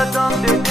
insana can dedim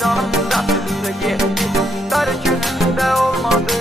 Canımda çıktı gitti Dar günümde olmadı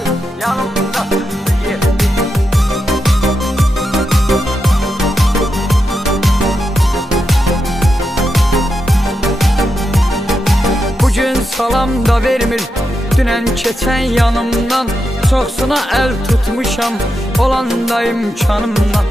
Yanımda çıktı gitti Bugün salam da vermir Dünen keçen yanımdan. Çoxsuna el tutmuşam Olandayım canımdan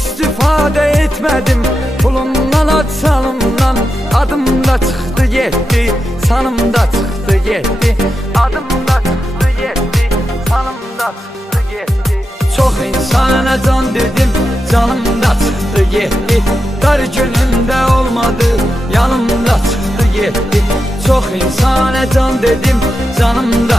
İstifade etmedim. Pulumdan açalımdan Adım da çıktı yetti. Sanım da çıktı yetti. Adım da çıktı yetti. Sanım da çıktı yetti. Çok insana can dedim Canım da çıktı yetti. Dar günümde olmadı Yanımda çıktı yetti. Çok insana can dedim Canım da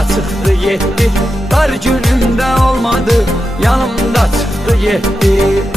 çıktı yetti. Dar günümde olmadı Yanımda çıktı yetti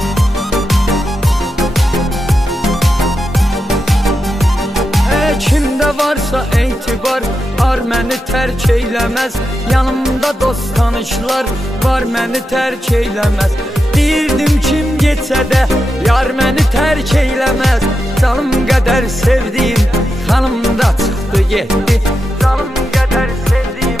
varsa etibar Ar məni tərk eyləməz Yanımda dost tanışlar Var məni tərk eyləməz Deyirdim kim getsə də Yar məni tərk eyləməz Canım qədər sevdiyim Xanım da çıxdı getdi Canım qədər sevdiyim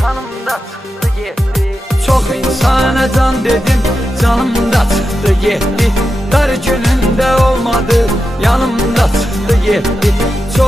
Xanım da çıxdı getdi Çox insana can dedim Canım da çıxdı getdi Dar günündə olmadı Yanımda çıxdı getdi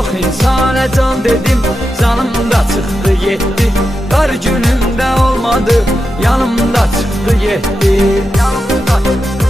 Çox insana can dedim Canım da çıxdı getdi Dar günündə olmadı Yanımda çıxdı getdi Yanımda çıxdı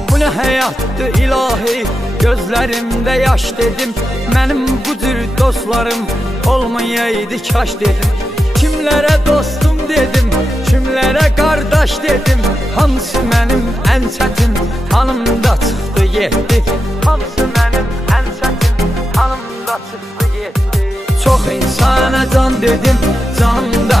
Bu ne hayattı ilahi Gözlerimde yaş dedim Benim bu tür dostlarım Olmayaydı kaş dedim. Kimlere dostum dedim Kimlere kardeş dedim. Hamısı benim en çetin Hanımda çıktı yetti. Hamısı benim en çetin Hanımda çıktı yetti. Çok insana can dedim Canım da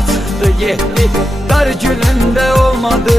çıktı yetti. Dar günümde olmadı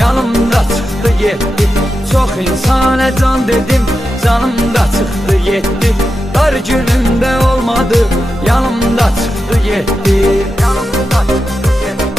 Yanımda çıktı yetti. Çok insana can dedim Canım da çıktı yetti. Dar günümde olmadı. Yanımda çıktı yetti. Yanımda çıktı yetti.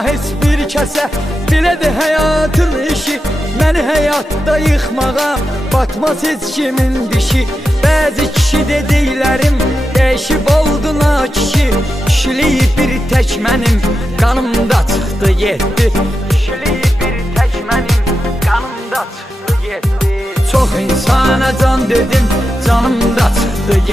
Bir kəsə Belədir həyatın işi Məni həyatda yıxmağa Batmaz heç kimin dişi. Bəzi kişi dediklərim Dəyişib olduna kişi Kişiliyi bir tək mənim Qanımda çıxdı yetti Kişiliyi bir tək mənim Qanımda çıxdı yetti Çox insana can dedim Canım da çıktı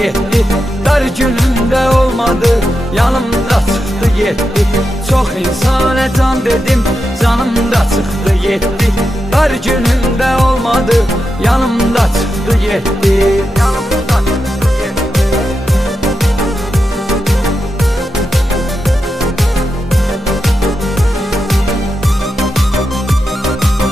yetti Dar günümde olmadı Yanımda çıktı yetti Çok insana can dedim Canım da çıktı yetti Dar günümde olmadı Yanımda çıktı yetti